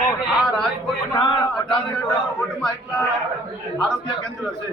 આ રાજકોટમાં અઢારે આરોગ્ય કેન્દ્ર છે.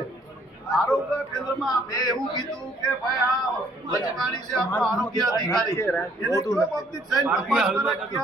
આરોગ્ય કેન્દ્રમાં મેં એવું કીધું કે ભાઈ આ વચગાણી છે આપણો આરોગ્ય અધિકારી. એને કયો બાબતની જઈને તપાસ કરે કે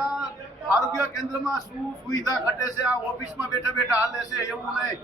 આરોગ્ય કેન્દ્રમાં શું સુવિધા ઘટે છે? આ ઓફિસમાં બેઠા બેઠા હાલે છે એવું નહીં.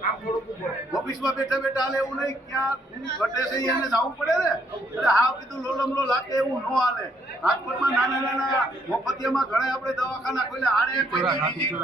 ઓફિસમાં બેઠા બેઠા હાલે એવું નહીં. ક્યાં ઘટે છે એને જવું પડે ને? એટલે હા કીધું લોલમલો લાગે એવું ન હાલે. રાજકોટમાં નાના નાના મફતિયામાં ઘણા આપણે દવાખાના ખોલ્યા. આને કોઈ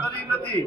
કરી નથી.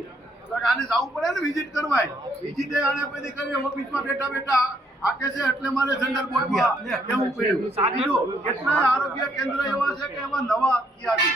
આને જવું પડે ને વિઝિટ કરવાય. વિઝિટ આને પછી કરી ઓફિસમાં બેઠા બેઠા આકે છે એટલે મારે જનરલ બોર્ડમાં કેવું પડ્યું? બીજું કેટલાય આરોગ્ય કેન્દ્ર એવા છે કે એમાં નવા છે?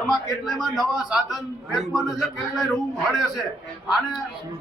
એમાં કેટલામાં નવા સાધન બેસવાના છે કેટલાય રૂમ મળે છે? આને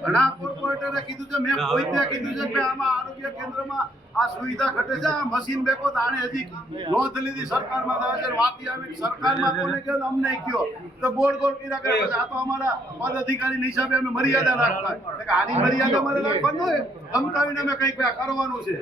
ઘણા કોર્પોરેટરે કીધું છે મેં કોઈ ત્યાં કીધું છે કે આમાં આરોગ્ય કેન્દ્રમાં આ સુવિધા ઘટે છે. આ મશીન બેકો તાણે હજી નોંધ લીધી સરકારમાં આવે છે વાતી આવી સરકારમાં કોને કહ્યું અમને કયો. તો બોર્ડ ગોળ પીડા કરે. આ તો અમારા પદ અધિકારી હિસાબે અમે મર્યાદા રાખતા. કે આની મર્યાદા મારે રાખવાની હોય. ધમકાવીને અમે કંઈક કરવાનું છે.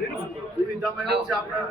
સુવિધામાં એવું છે આપણા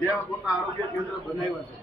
જે પોતાના આરોગ્ય કેન્દ્ર બનાવ્યા છે.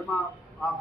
એમાં આ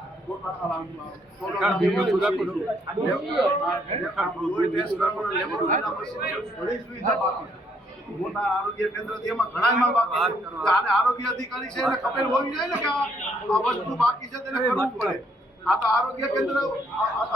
મોટા આરોગ્ય કેન્દ્ર એમાં બાકી છે. આને આરોગ્ય અધિકારી છે એને ખબર હોવી જોઈએ ને કે આ આ વસ્તુ બાકી છે તેને કરવું પડે. આ તો આરોગ્ય કેન્દ્ર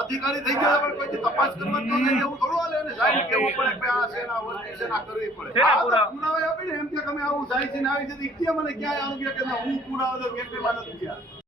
અધિકારી થઈ ગયા પણ કોઈ તપાસ કરવા એવું થોડું હાલે ને. સાહેબ કેવું પડે કે આ છે ના વસ્તુ છે ને કરવી પડે. પુરાવા. આપીને એમ કે તમે આવું જાય છે ને આવી છે મને ક્યાંય આરોગ્ય કેન્દ્ર હું પુરાવા દઉં કેટલી નથી ગયા.